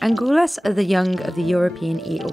Angulas are the young of the European eel.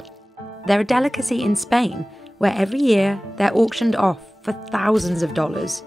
They're a delicacy in Spain, where every year they're auctioned off for thousands of dollars.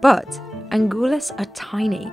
But angulas are tiny.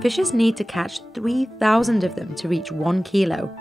Fishers need to catch 3,000 of them to reach one kilo,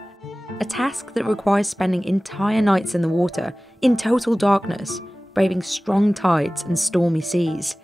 a task that requires spending entire nights in the water in total darkness, braving strong tides and stormy seas.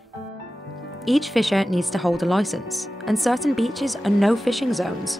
Each fisher needs to hold a license, and certain beaches are no fishing zones.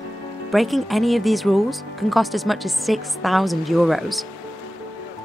Breaking any of these rules can cost as much as 6,000 euros.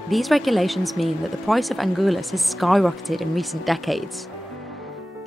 These regulations mean that the price of angulas has skyrocketed in recent decades.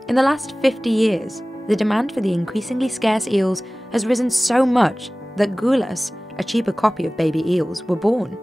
In the last 50 years, the demand for the increasingly scarce eels has risen so much that gulas, a cheaper copy of baby eels, were born.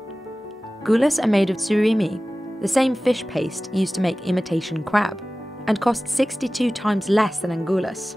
Gulas are made of surimi, the same fish paste used to make imitation crab, and cost 62 times less than angulas.